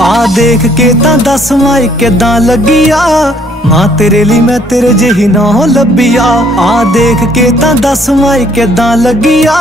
ਆ ਦੇਖ ਕੇ ਤਾਂ ਦੱਸ ਮਾਈ ਕਿਦਾਂ ਲੱਗੀਆ? ਮਾਂ ਤੇਰੇ ਲਈ ਮੈਂ ਤੇਰੇ ਜਿਹੀ ਨਾ ਲੱਭੀਆ। ਆ ਦੇਖ ਕੇ ਤਾਂ ਦੱਸ ਮਾਈ ਕਿਦਾਂ ਲੱਗੀਆ?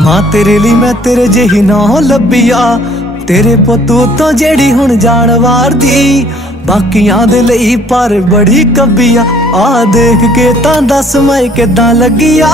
ਮਾਂ ਤੇਰੇ ਲਈ ਮੈਂ ਤੇਰੇ ਜਿਹੀ ਨਾ ਲੱਭੀਆ। ਤੇਰੇ ਪੁੱਤੂ ਤੋਂ ਜਿਹੜੀ ਹੁਣ ਜਾਣ ਵਾਰਦੀ, ਬਾਕੀਆਂ ਦੇ ਲਈ ਪਰ ਬੜੀ ਕੱਬੀਆ। ਆ ਦੇਖ ਕੇ ਤਾਂ ਦੱਸ ਮਾਈ ਕਿਦਾਂ ਲੱਗੀਆ?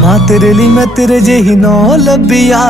ਮਾਂ ਤੇਰੇ ਲਈ ਮੈਂ ਤੇਰੇ ਜਿਹੀ ਨਾ ਲੱਭੀਆ।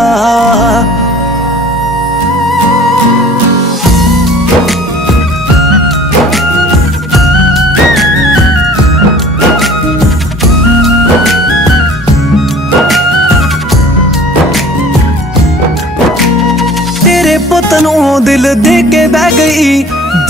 ਤੇਰੇ ਉਹ ਦਿਲ ਦੇ ਕੇ ਬਹਿ ਗਈ।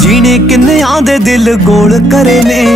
ਜੀਣੇ ਕਿੰਨਿਆਂ ਦੇ ਦਿਲ ਗੋਲ ਕਰੇ ਨੇ।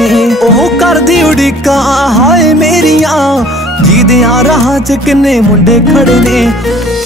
ਉਹ ਕਰਦੀ ਉਡੀਕਾਂ, ਹਾਏ ਮੇਰੀਆਂ। ਜੀਦਿਆਂ ਰਾਹਾਂ 'ਚ ਕਿੰਨੇ ਮੁੰਡੇ ਖੜੇ ਨੇ।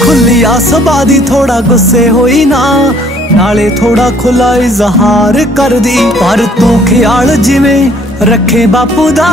ਖੁੱਲੀ ਆਸਬਾ ਦੀ ਥੋੜਾ ਗੁੱਸੇ ਹੋਈ ਨਾ। ਨਾਲੇ ਥੋੜਾ ਖੁੱਲਾ ਇਜ਼ਹਾਰ ਕਰਦੀ। ਪਰ ਤੂੰ ਖਿਆਲ ਜਿਵੇਂ ਰੱਖੇ ਬਾਪੂ ਦਾ,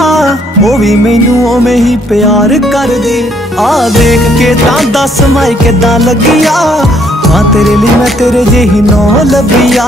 ਉਹ ਵੀ ਮੈਨੂੰ ਉਵੇਂ ਹੀ ਪਿਆਰ ਕਰਦੀ। ਆ ਦੇਖ ਕੇ ਤਾਂ ਦੱਸ ਮਾਈ ਕਿਦਾਂ ਲੱਗਿਆ। ਹਾਂ ਤੇਰੇ ਲਈ ਮੈਂ ਤੇਰੇ ਜਿਹੀ ਨੋ ਲੱਭੀਆ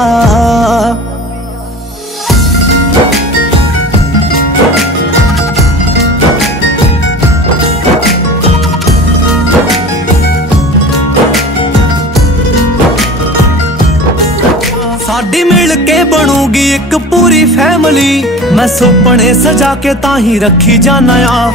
ਸਾਡੀ ਮਿਲ ਕੇ ਬਣੂਗੀ ਇੱਕ ਪੂਰੀ ਫੈਮਿਲੀ ਮੈਂ ਸੁਪਨੇ ਸਜਾ ਕੇ ਤਾਂ ਹੀ ਰੱਖੀ ਜਾਣਾ ਆ।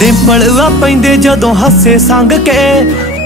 ਡਿੰਪਲ ਆ ਪੈਂਦੇ ਜਦੋਂ ਹੱਸੇ ਸੰਗ ਕੇ।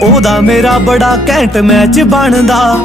ਉਹਦਾ ਮੇਰਾ ਬੜਾ ਘੈਂਟ ਮੈਚ ਬਣਦਾ।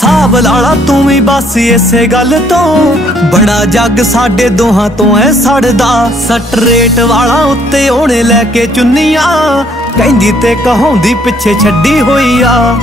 ਸਾਬ ਤੂੰ ਵੀ ਬਸ ਇਸੇ ਗੱਲ ਤੋਂ। ਬੜਾ ਜੱਗ ਸਾਡੇ ਦੋਹਾਂ ਤੋਂ ਐ ਸੜਦਾ। ਸਟਰੇਟ ਵਾਲਾ ਉੱਤੇ ਉਹਨੇ ਲੈ ਕੇ ਚੁੰਨੀਆਂ। ਕਹਿੰਦੀ ਤੇ ਕਹਾਉਂਦੀ ਪਿੱਛੇ ਛੱਡੀ ਹੋਈ ਆ।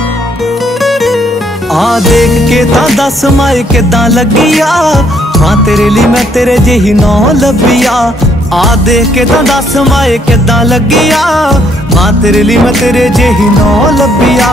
ਆ ਦੇਖ ਕੇ ਤਾਂ ਦੱਸ ਮਾਏ ਕਿਦਾਂ ਲੱਗੀਆ। ਹਾਂ ਤੇਰੇ ਲਈ ਮੈਂ ਤੇਰੇ ਜਿਹੀ ਨੋ ਲੱਭੀਆ। ਆ ਦੇਖ ਕੇ ਤਾਂ ਦੱਸ ਮਾਏ ਕਿਦਾਂ ਲੱਗੀਆ। ਹਾਂ ਤੇਰੇ ਲਈ ਮੈਂ ਤੇਰੇ ਜਿਹੀ ਨੋ ਲੱਭਿਆ।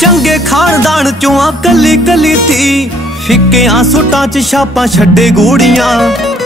ਚੰਗੇ ਖਾਨਦਾਨ ਚੋਂ ਆ ਕੱਲੀ ਕੱਲੀ ਤੀ ਫਿੱਕਿਆਂ ਸੁੱਟਾਂ ਚ ਛਾਪਾਂ ਛੱਡੇ ਗੂੜੀਆਂ।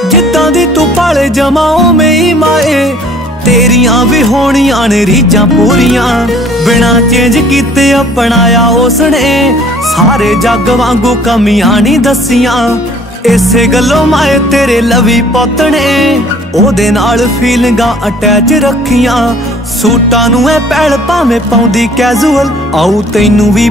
ਜਿੱਦਾਂ ਦੀ ਤੂੰ ਪਾਲੇ ਜਮਾਓ ਮੇਈ ਮਾਏ। ਤੇਰੀਆਂ ਵੀ ਹੋਣੀਆਂ ਨੇ ਰੀਜਾਂ ਪੂਰੀਆਂ। ਬਿਨਾ ਚੇਂਜ ਕੀਤੇ ਅਪਣਾਇਆ ਉਸਨੇ। ਸਾਰੇ ਜੱਗ ਵਾਂਗੂ ਕਮੀਆਂ ਨਹੀਂ ਦਸੀਆਂ। ਇਸੇ ਗੱਲੋਂ ਮਾਏ ਤੇਰੇ ਲਵੀ ਪੁੱਤ ਨੇ। ਉਹਦੇ ਨਾਲ ਫੀਲਿੰਗਾਂ ਅਟੈਚ ਰੱਖੀਆਂ। ਸੂਟਾਂ ਨੂੰ ਐ ਪੈਲ ਭਾਵੇਂ ਪਾਉਂਦੀ ਕੈਜੂਅਲ ਆਉ ਤੈਨੂੰ ਵੀ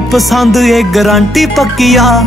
ਪਸੰਦ ਏ ਗਾਰੰਟੀ ਪੱਕੀ ਆ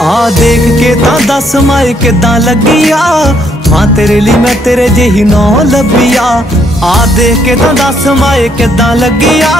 ਆ ਦੇਖ ਕੇ ਤਾਂ ਦੱਸ ਮਾਏ ਕਿਦਾਂ ਲੱਗਿਆ। ਮਾਂ ਤੇਰੇ ਲਈ ਮੈਂ ਤੇਰੇ ਜਿਹੀ ਨੋ ਲੱਭਿਆ। ਆ ਦੇਖ ਕੇ ਤਾਂ ਦੱਸ ਮਾਏ ਕਿਦਾਂ ਲੱਗੀਆ।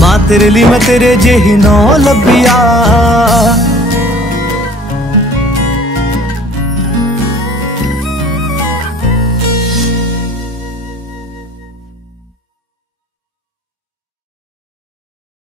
ਮਾਂ, ਤੇਰੇ ਲਈ ਮੈਂ ਤੇਰੇ ਜਿਹੀ ਨੋ ਲੱਭਿਆ।